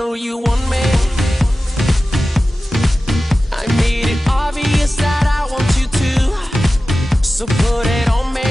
Know you want me. I made it obvious that I want you to. So put it on me.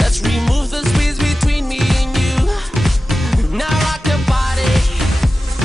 Let's remove the space between me and you. Now rock your body.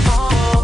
Oh,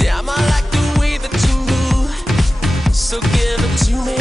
damn, I like the way that you move. So give it to me.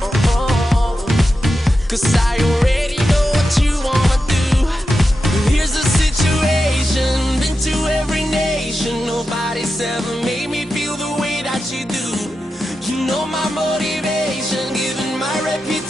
Oh, oh Cause I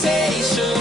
reputation.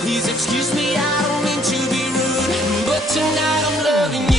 Please excuse me, I don't mean to be rude, but tonight I'm loving you.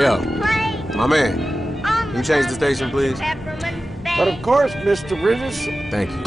Yeah. My man, On you change the station, please? But of course, Mr. Bridges. thank you.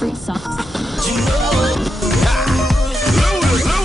Free.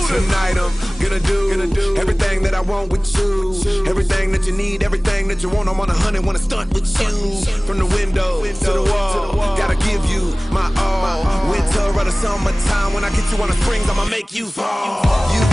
Tonight I'm gonna do, gonna do everything that I want with you. Everything that you need, everything that you want. I'm on a hundred, wanna stunt with you. From the window to the wall, gotta give you my all. Winter or the summertime, when I get you on the springs, I'ma make you fall. You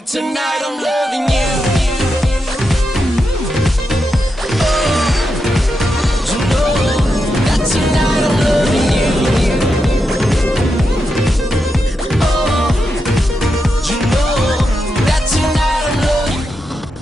But tonight I'm loving you. Oh, you know that tonight I'm loving you. Oh, you know that tonight I'm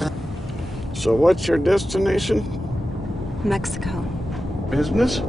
loving So, what's your destination? Mexico. Business?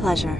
Pleasure.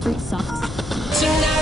Free socks. Tonight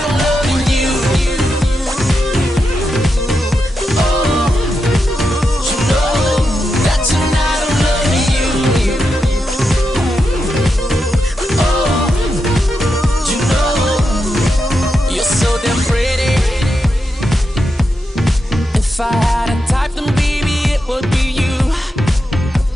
If I had a type, then baby, it would be you.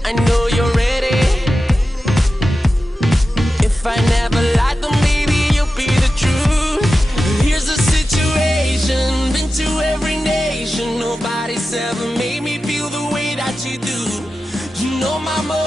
I know you're ready. If I never lied, then baby, you'll be the truth. Here's the situation, been to every nation. Nobody's ever made me feel the way that you do. You know my.